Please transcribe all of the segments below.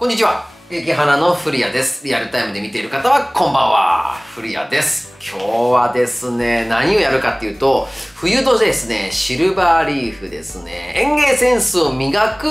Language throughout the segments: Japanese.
こんにちは。激花のフリアです。リアルタイムで見ている方はこんばんは。フリアです。今日はですね何をやるかっていうと冬とですねシルバーリーフですね。園芸センスを磨く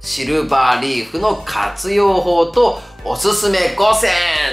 シルバーリーフの活用法とおすすめ5選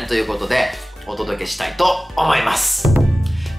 ということでお届けしたいと思います。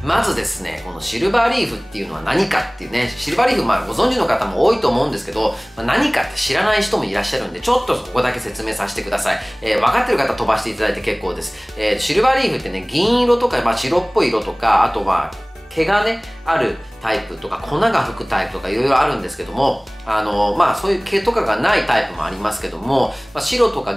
まずですね、このシルバーリーフっていうのは何かっていうね、シルバーリーフ、まあご存知の方も多いと思うんですけど、まあ、何かって知らない人もいらっしゃるんで、ちょっとここだけ説明させてください。えー、分かってる方飛ばしていただいて結構です。えー、シルバーリーフってね、銀色とか、まあ白っぽい色とか、あとまあ、毛がね、あるタイプとか、粉が吹くタイプとかいろいろあるんですけども、あのまあそういう毛とかがないタイプもありますけども、まあ、白とか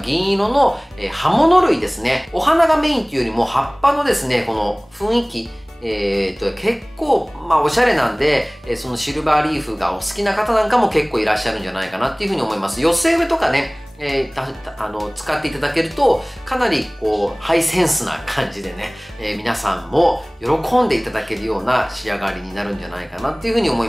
銀色の、えー、葉物類ですね。お花がメインっていうよりも葉っぱのですね、この雰囲気、えーと、結構、まあ、おしゃれなんで、えー、そのシルバーリーフがお好きな方なんかも結構いらっしゃるんじゃないかなっていうふうに思います。寄せ植えとかね、えー、あの使っていただけるとかなりこうハイセンスな感じでね、えー、皆さんも喜んでいただけるような仕上がりになるんじゃないかなっていうふうに思い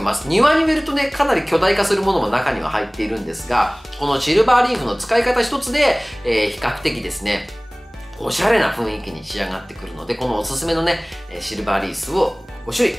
ます庭に植えるとねかなり巨大化するものも中には入っているんですがこのシルバーリーフの使い方一つで、えー、比較的ですねおしゃれな雰囲気に仕上がってくるので、このおすすめのね、シルバーリースを5種類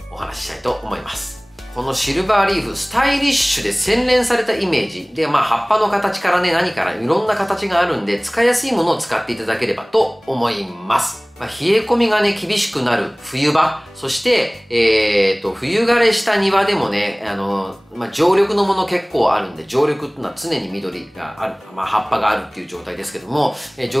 お話ししたいと思います。このシルバーリーフ、スタイリッシュで洗練されたイメージ。で、まあ葉っぱの形からね、何からいろんな形があるんで、使いやすいものを使っていただければと思います。まあ、冷え込みがね、厳しくなる。冬場、そして、えっ、ー、と、冬枯れした庭でもね、あの、まあ、常緑のもの結構あるんで、常緑っていうのは常に緑がある、まあ、葉っぱがあるっていう状態ですけども、えー、常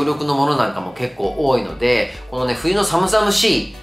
緑のものなんかも結構多いので、このね、冬の寒々しい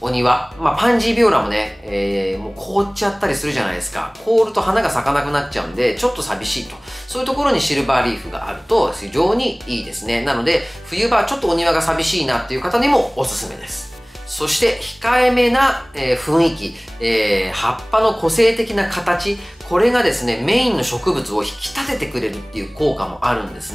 お庭、まあ、パンジービオラもね、えー、もう凍っちゃったりするじゃないですか。凍ると花が咲かなくなっちゃうんで、ちょっと寂しいと。そういうところにシルバーリーフがあると非常にいいですね。なので、冬場ちょっとお庭が寂しいなっていう方にもおすすめです。そして控えめな、えー、雰囲気、えー、葉っぱの個性的な形、これがですね、メインの植物を引き立ててくれるっていう効果もあるんです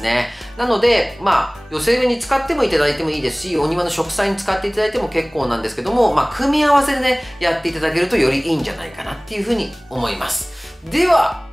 ね。なので、まあ、寄せ植えに使ってもいただいてもいいですし、お庭の植栽に使っていただいても結構なんですけども、まあ、組み合わせでね、やっていただけるとよりいいんじゃないかなっていうふうに思います。では、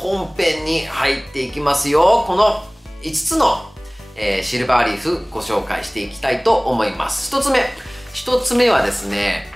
本編に入っていきますよこの5つの、えー、シルバーリーフご紹介していきたいと思います1つ目1つ目はですね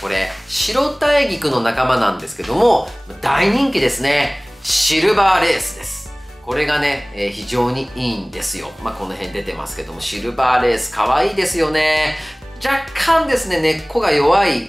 これ白大菊の仲間なんですけども大人気ですねシルバーレースですこれがね、えー、非常にいいんですよ。まあ、この辺出てますけども、シルバーレース可愛いですよね。若干ですね、根っこが弱い、え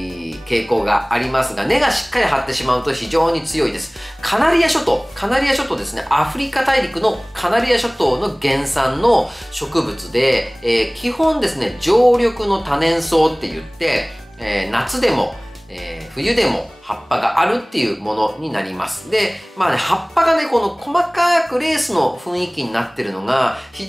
ー傾向がありますが、根がしっかり張ってしまうと非常に強いです。カナリア諸島、カナリア諸島ですね、アフリカ大陸のカナリア諸島の原産の植物で、えー、基本ですね、常緑の多年草って言って、えー、夏でも、えー、冬でも葉っぱがあるっていうものになります。で、まあね、葉っぱがね、この細かくレースの雰囲気になってるのが非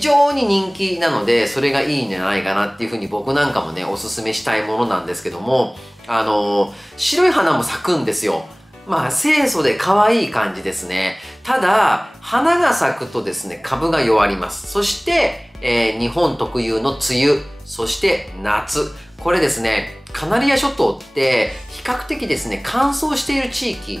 常に人気なので、それがいいんじゃないかなっていうふうに僕なんかもね、おすすめしたいものなんですけども、あの、白い花も咲くんですよ。まあ、清楚で可愛い感じですね。ただ、花が咲くとですね、株が弱ります。そして、えー、日本特有の梅雨、そして夏。これですね、カナリア諸島って比較的ですね、乾燥している地域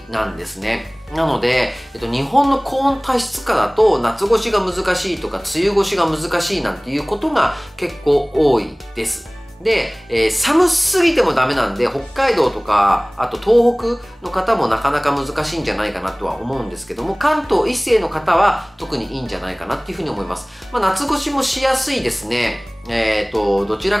なんですね。なので、えっと、日本の高温多湿化だと夏越しが難しいとか梅雨越しが難しいなんていうことが結構多いです。で、えー、寒すぎてもダメなんで、北海道とか、あと東北の方もなかなか難しいんじゃないかなとは思うんですけども、関東一世の方は特にいいんじゃないかなっていうふうに思います。まあ、夏越しもしやすいですね。えっ、ー、と、どちら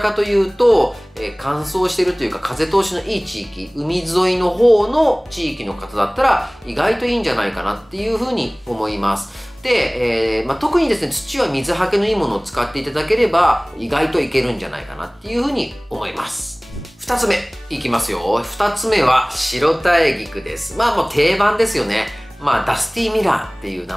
かというと、えー、乾燥してるというか風通しのいい地域、海沿いの方の地域の方だったら意外といいんじゃないかなっていうふうに思います。で、えーまあ、特にですね土は水はけのいいものを使っていただければ意外といけるんじゃないかなっていうふうに思います。2つ目いきますよ。2つ目は白体菊です。まあもう定番ですよね。まあダスティーミラーっていう名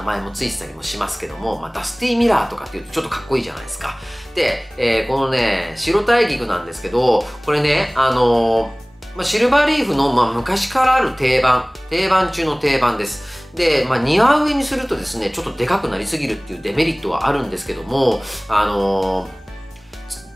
前もついてたりもしますけども、まあ、ダスティーミラーとかっていうとちょっとかっこいいじゃないですか。で、えー、このね白体菊なんですけどこれねあのー、ま、シルバーリーフの、ま、昔からある定番定番中の定番です。で、まあ、庭植えにするとですね、ちょっとでかくなりすぎるっていうデメリットはあるんですけども、あのー、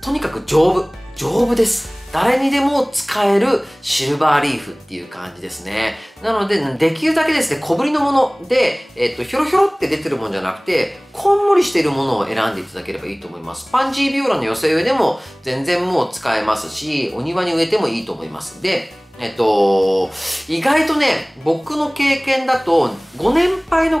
とにかく丈夫。丈夫です。誰にでも使えるシルバーリーフっていう感じですね。なので、できるだけですね、小ぶりのもので、えっと、ひょろひょろって出てるもんじゃなくて、こんもりしているものを選んでいただければいいと思います。パンジービオラの寄せ植えでも全然もう使えますし、お庭に植えてもいいと思います。で、えっと、意外とね、僕の経験だと、ご年配の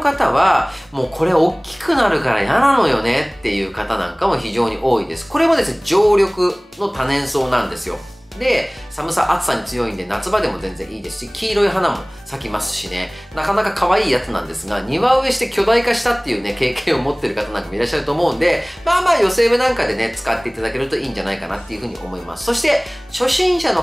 方は、もうこれ大きくなるから嫌なのよねっていう方なんかも非常に多いです。これもですね、常緑の多年草なんですよ。で、寒さ、暑さに強いんで、夏場でも全然いいですし、黄色い花も咲きますしね、なかなか可愛いやつなんですが、庭植えして巨大化したっていうね、経験を持ってる方なんかもいらっしゃると思うんで、まあまあ寄せ植えなんかでね、使っていただけるといいんじゃないかなっていうふうに思います。そして、初心者の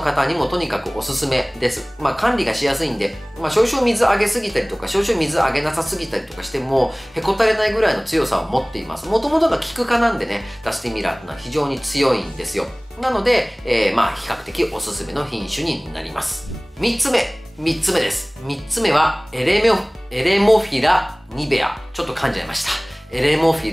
方にもとにかくおすすめです。まあ管理がしやすいんで、まあ少々水あげすぎたりとか、少々水あげなさすぎたりとかしても、へこたれないぐらいの強さを持っています。もともとがキク科なんでね、ダスティミラーっていうのは非常に強いんですよ。なので、えー、まあ比較的おすすめの品種になります。3つ目、3つ目です。3つ目はエレメエレモフィラニベア。ちょっと噛んじゃいました。エレモフィ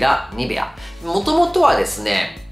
ラニベア。もともとはですね、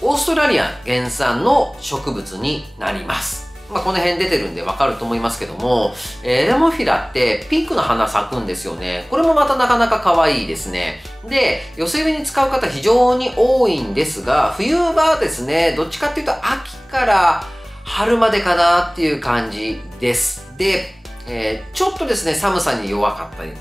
オーストラリア原産の植物になります。まあ、この辺出てるんでわかると思いますけども、エレモフィラってピンクの花咲くんですよね。これもまたなかなか可愛いですね。で、寄せ植えに使う方非常に多いんですが、冬場ですね、どっちかっていうと秋から春までかなっていう感じです。で、えー、ちょっとですね、寒さに弱かったり、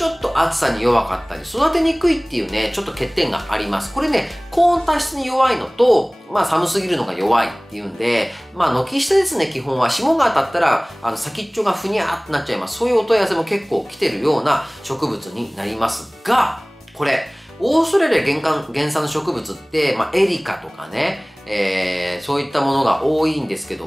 ちょっと暑さに弱かったり、育てにくいっていうね、ちょっと欠点があります。これね、高温多湿に弱いのと、まあ寒すぎるのが弱いっていうんで、まあ軒下ですね、基本は。霜が当たったら、あの先っちょがふにゃーってなっちゃいます。そういうお問い合わせも結構来てるような植物になりますが、これ、オーストラリア原産の植物って、まあ、エリカとかね、えー、そういったものが多いんですけど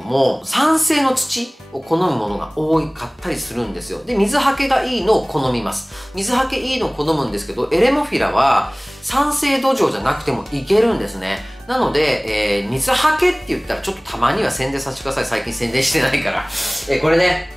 も、酸性の土を好むものが多かったりするんですよ。で、水はけがいいのを好みます。水はけいいのを好むんですけど、エレモフィラは酸性土壌じゃなくてもいけるんですね。なので、えー、水はけって言ったらちょっとたまには宣伝させてください。最近宣伝してないから。えー、これね、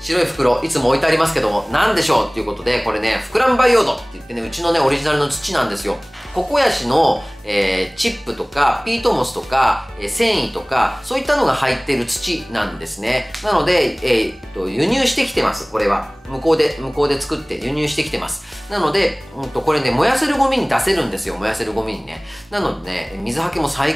白い袋、いつも置いてありますけども、何でしょうっていうことで、これね、膨らむ培養土って言ってね、うちのね、オリジナルの土なんですよ。ココヤシの、えー、チップとか、ピートモスとか、えー、繊維とか、そういったのが入っている土なんですね。なので、えー、っと、輸入してきてます、これは。向こうで、向こうで作って輸入してきてます。なので、うんと、これね、燃やせるゴミに出せるんですよ。燃やせるゴミにね。なのでね、水はけも最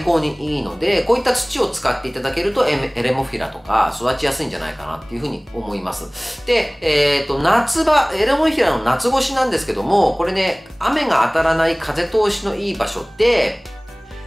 高にいいので、こういった土を使っていただけるとエレモフィラとか育ちやすいんじゃないかなっていうふうに思います。で、えっ、と、夏場、エレモフィラの夏越しなんですけども、これね、雨が当たらない風通しのいい場所って、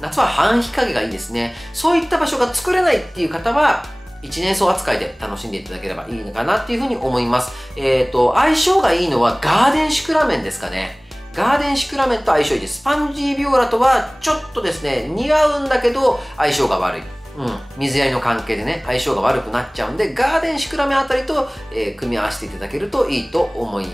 夏は半日陰がいいですね。そういった場所が作れないっていう方は、一年草扱いで楽しんでいただければいいのかなっていうふうに思います。えっ、ー、と、相性がいいのはガーデンシクラメンですかね。ガーデンシクラメンと相性いいです。スパンジービオラとはちょっとですね、似合うんだけど相性が悪い。うん、水やりの関係でね、相性が悪くなっちゃうんで、ガーデンシクラメンあたりと、えー、組み合わせていただけるといいと思い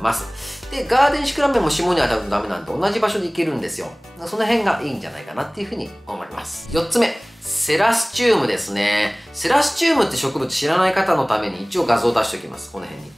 ます。で、ガーデンシクラメンも霜に当たるとダメなんで同じ場所でいけるんですよ。その辺がいいんじゃないかなっていうふうに思います。4つ目。セラスチュームですね。セラスチュームって植物知らない方のために一応画像を出しておきます。この辺に。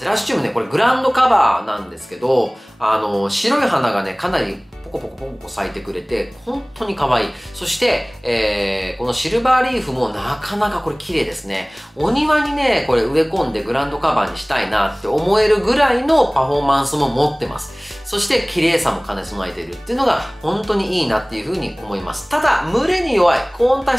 セラスチュームね、これグランドカバーなんですけど、あの、白い花がね、かなりポコポコポコポコ咲いてくれて、本当に可愛い。そして、えー、このシルバーリーフもなかなかこれ綺麗ですね。お庭にね、これ植え込んでグランドカバーにしたいなって思えるぐらいのパフォーマンスも持ってます。そして綺麗さも兼ね備えているっていうのが本当にいいなっていうふうに思います。ただ、群れに弱い。高温多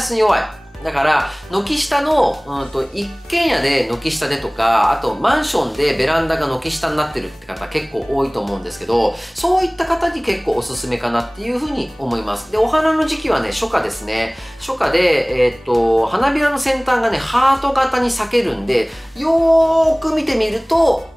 湿に弱い。だから、軒下の、うんと、一軒家で軒下でとか、あとマンションでベランダが軒下になってるって方結構多いと思うんですけど、そういった方に結構おすすめかなっていうふうに思います。で、お花の時期はね、初夏ですね。初夏で、えー、っと、花びらの先端がね、ハート型に裂けるんで、よーく見てみると、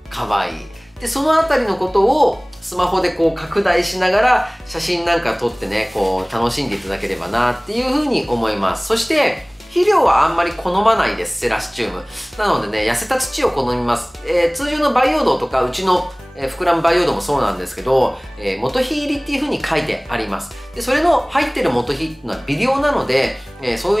可愛い。でその辺りのことをスマホでこう拡大しながら写真なんか撮ってねこう楽しんでいただければなっていうふうに思います。そして肥料はあんまり好まないですセラスチューム。なのでね痩せた土を好みます、えー、通常の培養土とかうちのえ、膨らむ培養土もそうなんですけど、えー、元火入りっていう風に書いてあります。で、それの入ってる元火っていうのは微量なので、えー、そう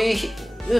いう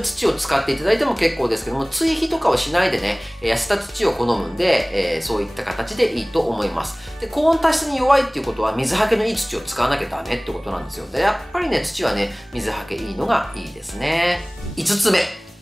土を使っていただいても結構ですけども、追肥とかをしないでね、痩せた土を好むんで、えー、そういった形でいいと思います。で、高温多湿に弱いっていうことは、水はけのいい土を使わなきゃダメってことなんですよ。で、やっぱりね、土はね、水はけいいのがいいですね。5つ目。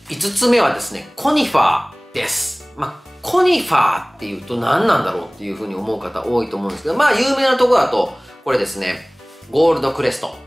5つ目はですね、コニファーです。まあ、コニファーっていうと何なんだろうっていうふうに思う方多いと思うんですけど、まあ、有名なところだと、これですね、ゴールドクレスト。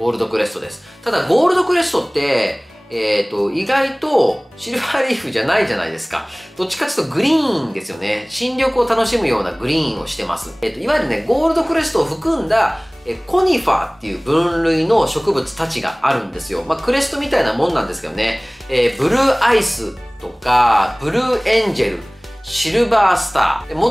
ゴールドクレストです。ただ、ゴールドクレストって、えっ、ー、と、意外とシルバーリーフじゃないじゃないですか。どっちかっていうとグリーンですよね。新緑を楽しむようなグリーンをしてます。えっ、ー、と、いわゆるね、ゴールドクレストを含んだえコニファーっていう分類の植物たちがあるんですよ。まあ、クレストみたいなもんなんですけどね、えー、ブルーアイスとか、ブルーエンジェル、シルバースター。も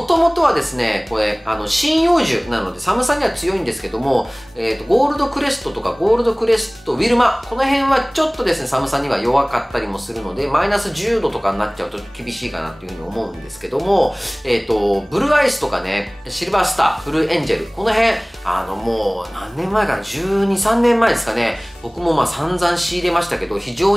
ともとはですね、これ、あの、針葉樹なので寒さには強いんですけども、えっ、ー、と、ゴールドクレストとかゴールドクレスト、ウィルマ、この辺はちょっとですね、寒さには弱かったりもするので、マイナス10度とかになっちゃうと厳しいかなっていうふうに思うんですけども、えっ、ー、と、ブルーアイスとかね、シルバースター、ブルエンジェル、この辺、あの、もう何年前かな、12、3年前ですかね、僕もまあ散々仕入れましたけど、非常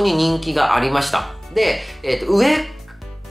に人気がありました。で、えっ、ー、と、上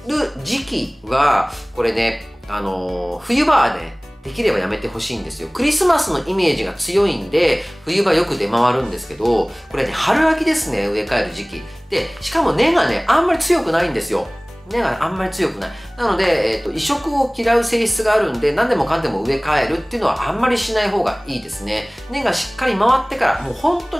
る時期は、これね、あの、冬場はね、できればやめてほしいんですよ。クリスマスのイメージが強いんで、冬場よく出回るんですけど、これね、春秋ですね、植え替える時期。で、しかも根がね、あんまり強くないんですよ。根があんまり強くない。なので、えーと、移植を嫌う性質があるんで、何でもかんでも植え替えるっていうのはあんまりしない方がいいですね。根がしっかり回ってから、もう本当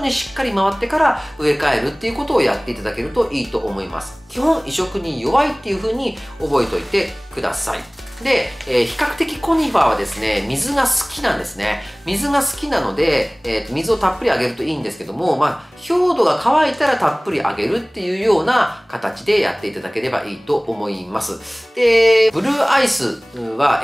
にしっかり回ってから植え替えるっていうことをやっていただけるといいと思います。基本移植に弱いっていうふうに覚えておいてください。で、えー、比較的コニファーはですね、水が好きなんですね。水が好きなので、えー、水をたっぷりあげるといいんですけども、まあ、表土が乾いたらたっぷりあげるっていうような形でやっていただければいいと思います。で、ブルーアイスは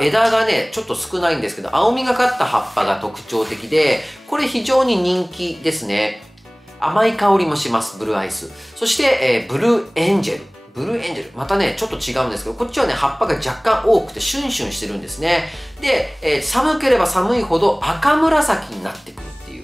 枝がね、ちょっと少ないんですけど、青みがかった葉っぱが特徴的で、これ非常に人気ですね。甘い香りもします、ブルーアイス。そして、えー、ブルーエンジェル。ブルーエンジェル。またね、ちょっと違うんですけど、こっちはね、葉っぱが若干多くてシュンシュンしてるんですね。で、えー、寒ければ寒いほど赤紫になってくるっていう。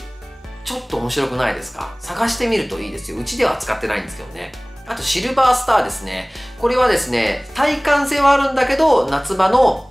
ちょっと面白くないですか？探してみるといいですよ。うちでは使ってないんですけどね。あと、シルバースターですね。これはですね、耐寒性はあるんだけど、夏場の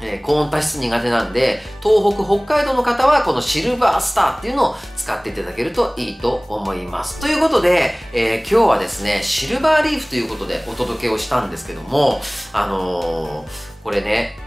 え、高温多湿苦手なんで、東北、北海道の方はこのシルバースターっていうのを使っていただけるといいと思います。ということで、えー、今日はですね、シルバーリーフということでお届けをしたんですけども、あのー、これね、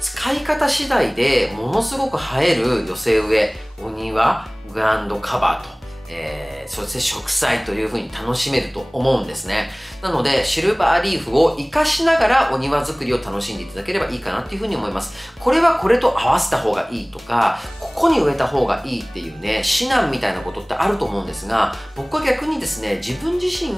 使い方次第でものすごく映える寄せ植え、お庭、グランドカバーとえー、そして植栽という風に楽しめると思うんですね。なので、シルバーリーフを活かしながらお庭作りを楽しんでいただければいいかなっていう風に思います。これはこれと合わせた方がいいとか、ここに植えた方がいいっていうね、指南みたいなことってあると思うんですが、僕は逆にですね、自分自身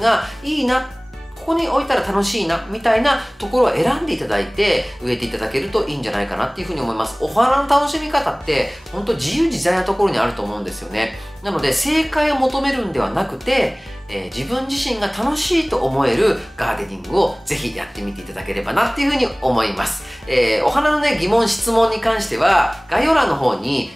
がいいなここに置いたら楽しいな、みたいなところを選んでいただいて植えていただけるといいんじゃないかなっていうふうに思います。お花の楽しみ方って、本当自由自在なところにあると思うんですよね。なので、正解を求めるんではなくて、えー、自分自身が楽しいと思えるガーデニングをぜひやってみていただければなっていうふうに思います。えー、お花のね、疑問、質問に関しては、概要欄の方に、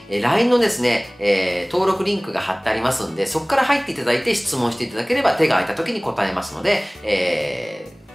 えー、LINE のですね、えー、登録リンクが貼ってありますんで、そこから入っていただいて質問していただければ手が空いた時に答えますので、えー、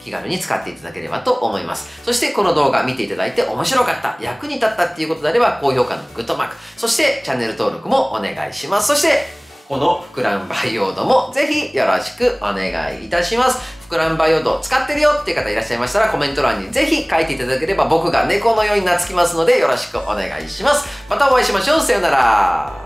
気軽に使っていただければと思います。そしてこの動画見ていただいて面白かった、役に立ったっていうことであれば、高評価のグッドマーク、そしてチャンネル登録もお願いします。そして、この膨らん培養土もぜひよろしくお願いいたします。膨らん培養土使ってるよっていう方いらっしゃいましたらコメント欄にぜひ書いていただければ僕が猫のように懐きますのでよろしくお願いします。またお会いしましょう。さようなら。